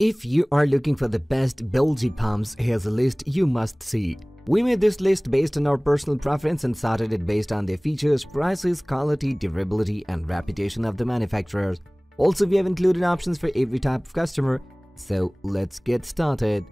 If you are looking for the best Bilge pumps, here's a list you must see. We made this list based on our personal preference and sorted it based on their features, prices, quality, durability, and reputation of the manufacturers. Also, we have included options for every type of customer, so let's get started.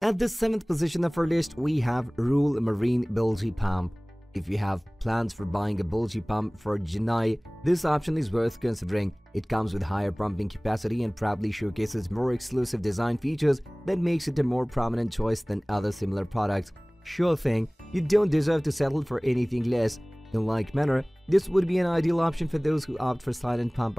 At the 7th position of our list, we have Rule Marine Bilge Pump. If you have plans for buying a Bilge pump for Chennai, this option is worth considering. It comes with higher pumping capacity and probably showcases more exclusive design features that makes it a more prominent choice than other similar products. Sure thing, you don't deserve to settle for anything less. In like manner, this would be an ideal option for those who opt for silent pump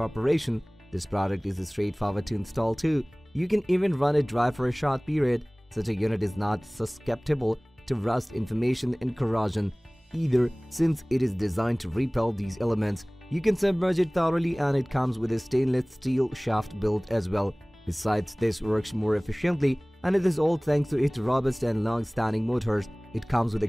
operation. This product is a straightforward to install too. You can even run it dry for a short period. Such a unit is not susceptible to rust, information, and corrosion either since it is designed to repel these elements. You can submerge it thoroughly and it comes with a stainless steel shaft built as well. Besides, this works more efficiently and it is all thanks to its robust and long-standing motors. It comes with a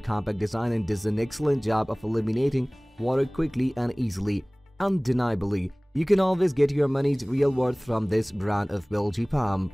compact design and does an excellent job of eliminating water quickly and easily. Undeniably, you can always get your money's real worth from this brand of Bilge pump.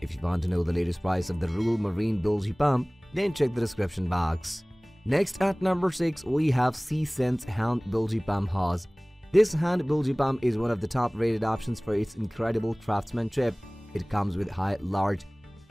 If you want to know the latest price of the Rule Marine Bilge pump, then check the description box. Next at number 6 we have SeaSense Hand Bilge Pump Hose. This hand Bilge pump is one of the top rated options for its incredible craftsmanship. It comes with high, large,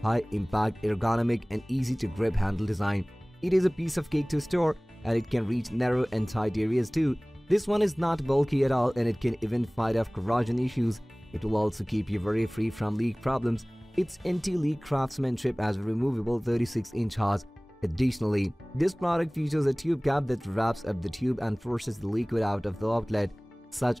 high impact, ergonomic and easy to grip handle design. It is a piece of cake to store and it can reach narrow and tight areas too. This one is not bulky at all and it can even fight off corrosion issues. It will also keep you very free from leak problems its anti-leak craftsmanship has a removable 36-inch hose. Additionally, this product features a tube cap that wraps up the tube and forces the liquid out of the outlet. Such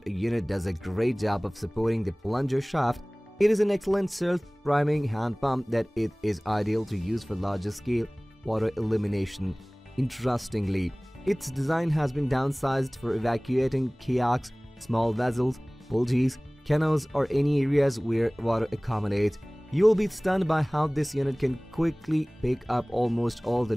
a unit does a great job of supporting the plunger shaft. It is an excellent self-priming hand pump that it is ideal to use for larger scale water elimination. Interestingly, its design has been downsized for evacuating kayaks, small vessels, bulgies, canoes or any areas where water accommodates. You will be stunned by how this unit can quickly pick up almost all the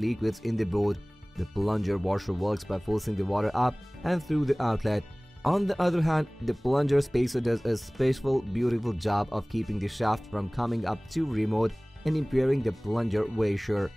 liquids in the boat. The plunger washer works by forcing the water up and through the outlet. On the other hand, the plunger spacer does a special beautiful job of keeping the shaft from coming up too remote and impairing the plunger washer.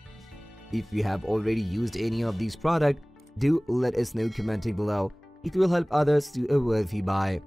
If you have already used any of these products, do let us know commenting below. It will help others to a worthy buy.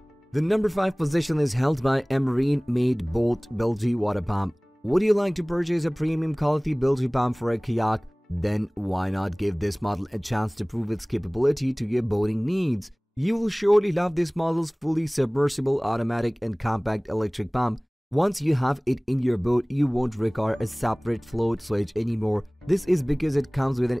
The number 5 position is held by Amarine-made Boat Bilge water pump. Would you like to purchase a premium quality Bilge pump for a kayak? Then why not give this model a chance to prove its capability to your boating needs? You will surely love this model's fully submersible automatic and compact electric pump once you have it in your boat, you won't require a separate float switch anymore. This is because it comes with an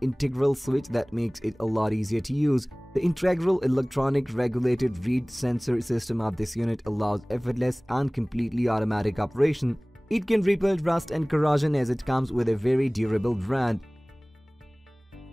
integral switch that makes it a lot easier to use. The integral electronic regulated reed sensor system of this unit allows effortless and completely automatic operation. It can repel rust and corrosion as it comes with a very durable brand.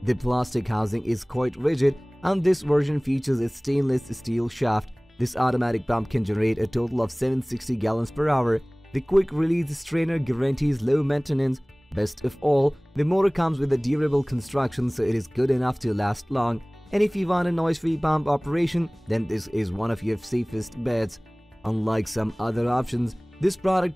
The plastic housing is quite rigid and this version features a stainless steel shaft this automatic pump can generate a total of 760 gallons per hour. The quick release strainer guarantees low maintenance. Best of all, the motor comes with a durable construction so it is good enough to last long. And if you want a noise-free pump operation, then this is one of your safest bets. Unlike some other options, this product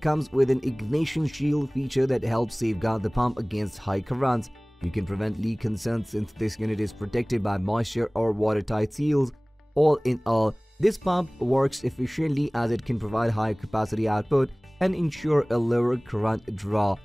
comes with an ignition shield feature that helps safeguard the pump against high currents. You can prevent leak concerns since this unit is protected by moisture or watertight seals. All in all, this pump works efficiently as it can provide high capacity output and ensure a lower current draw.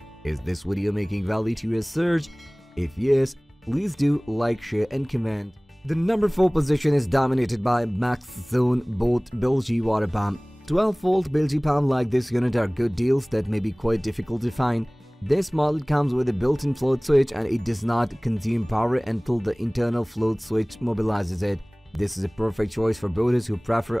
Is this video making value to your search? If yes, please do like, share and comment. The number 4 position is dominated by Max Zone Boat Bilge Water Pump. 12-volt Bilge pump like this unit are good deals that may be quite difficult to find. This model comes with a built-in float switch and it does not consume power until the internal float switch mobilizes it. This is a perfect choice for boaters who prefer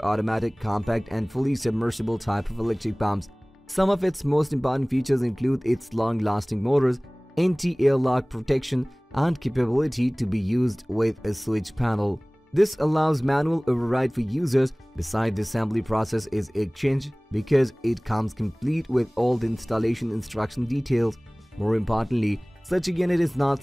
automatic, compact and fully submersible type of electric pumps. Some of its most important features include its long-lasting motors, anti-airlock protection, and capability to be used with a switch panel. This allows manual override for users. Besides, the assembly process is Exchange because it comes complete with all the installation instruction details. More importantly, such a unit is not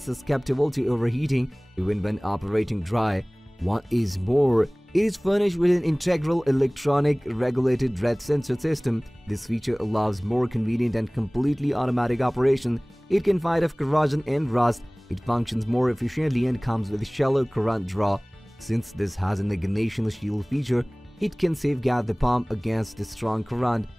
susceptible to overheating even when operating dry. What is more, It is furnished with an integral electronic regulated reed sensor system. This feature allows more convenient and completely automatic operation. It can fight off corrosion and rust. It functions more efficiently and comes with shallow current draw. Since this has an ignition shield feature, it can safeguard the pump against the strong current.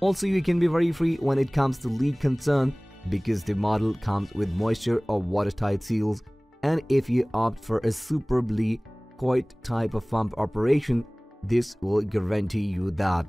Also, you can be very free when it comes to leak concern because the model comes with moisture or watertight seals. And if you opt for a superbly type of pump operation, this will guarantee you that.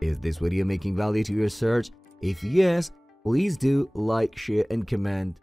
Is this video making value to your search? If yes, please do like, share and comment.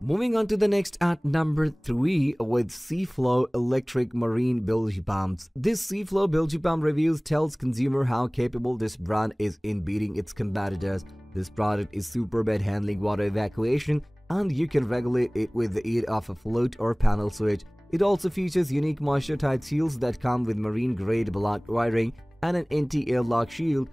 Moving on to the next at number 3 with SEAFLO Electric Marine Bilge Pumps. This SEAFLO Bilge Pump reviews tells consumer how capable this brand is in beating its competitors. This product is superb at handling water evacuation and you can regulate it with the aid of a float or panel switch. It also features unique moisture-tight seals that come with marine-grade block wiring and an anti-airlock shield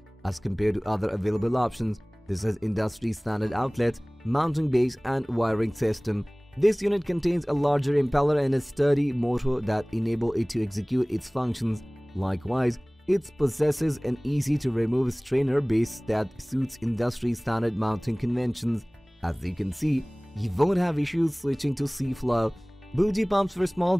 as compared to other available options. This has industry-standard outlets, mounting base and wiring system. This unit contains a larger impeller and a sturdy motor that enable it to execute its functions. Likewise, it possesses an easy-to-remove strainer base that suits industry-standard mounting conventions. As you can see, you won't have issues switching to SEAFLO Bilge pumps for small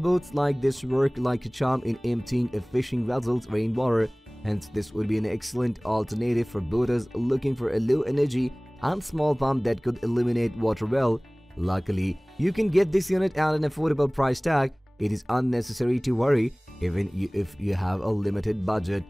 boats like this work like a charm in emptying a fishing vessel's rainwater, hence this would be an excellent alternative for boaters looking for a low energy and small pump that could eliminate water well. Luckily, you can get this unit at an affordable price tag. It is unnecessary to worry even if you have a limited budget.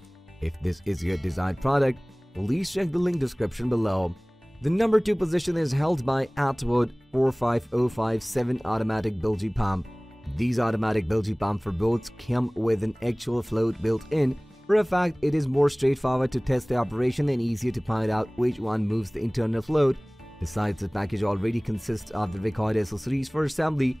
If this is your desired product, please check the link description below. The number 2 position is held by Attwood 45057 automatic bilge pump. These automatic bilge pump for boats come with an actual float built in. For a fact, it is more straightforward to test the operation and easier to find out which one moves the internal float. Besides, the package already consists of the required accessories for assembly,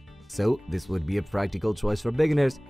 so this would be a practical choice for beginners.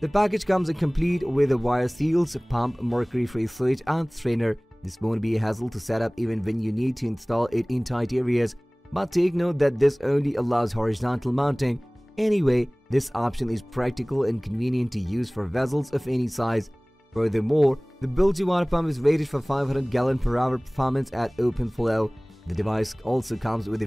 The package comes in complete with the wire seals, pump, mercury-free switch and strainer. This won't be a hassle to set up even when you need to install it in tight areas, but take note that this only allows horizontal mounting. Anyway, this option is practical and convenient to use for vessels of any size. Furthermore, the bilge water pump is rated for 500 gallon per hour performance at open flow. The device also comes with a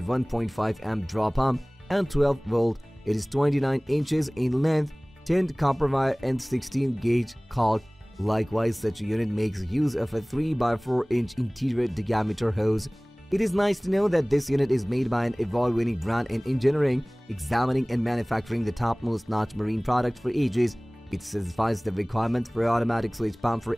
1.5 amp draw pump and 12 volt. It is 29 inches in length, 10 copper wire and 16 gauge caulk Likewise, such a unit makes use of a 3x4 inch interior diameter hose. It is nice to know that this unit is made by an award-winning brand in engineering, examining and manufacturing the topmost notch marine product for ages. It satisfies the requirements for automatic switch pump for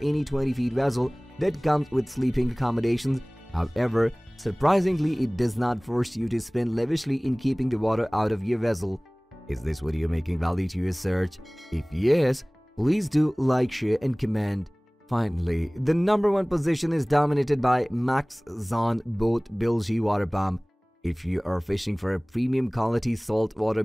any 20 feet vessel that comes with sleeping accommodations. However, surprisingly, it does not force you to spend lavishly in keeping the water out of your vessel. Is this video making value to your search? If yes, Please do like, share and comment. Finally, the number one position is dominated by Max Zon Boat Bilge Water Pump. If you are fishing for a premium quality saltwater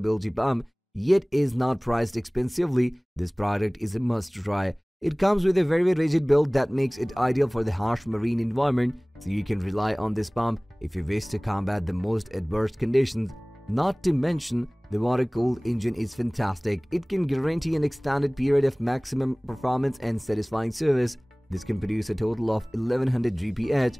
bilge pump, yet is not priced expensively, this product is a must try. It comes with a very rigid build that makes it ideal for the harsh marine environment, so you can rely on this pump if you wish to combat the most adverse conditions. Not to mention, the water-cooled engine is fantastic. It can guarantee an extended period of maximum performance and satisfying service. This can produce a total of 1100 GPH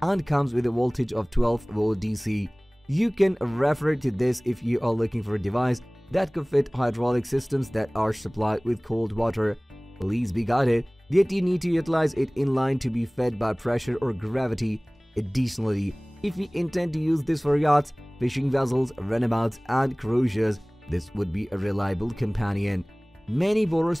and comes with a voltage of 12 volt DC. You can refer to this if you are looking for a device that could fit hydraulic systems that are supplied with cold water. Please be guided, yet you need to utilize it in line to be fed by pressure or gravity. Additionally, if you intend to use this for yachts, fishing vessels, runabouts, and cruisers, this would be a reliable companion. Many boaters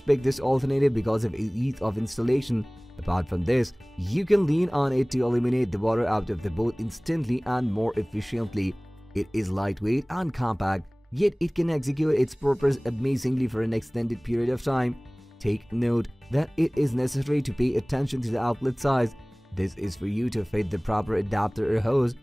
pick this alternative because of ease of installation. Apart from this, you can lean on it to eliminate the water out of the boat instantly and more efficiently. It is lightweight and compact, yet it can execute its purpose amazingly for an extended period of time. Take note that it is necessary to pay attention to the outlet size this is for you to fit the proper adapter or hose.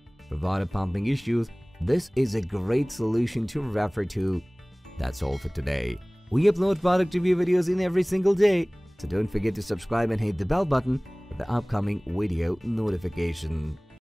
Water pumping issues, this is a great solution to refer to. That's all for today. We upload product review videos in every single day, so don't forget to subscribe and hit the bell button for the upcoming video notification.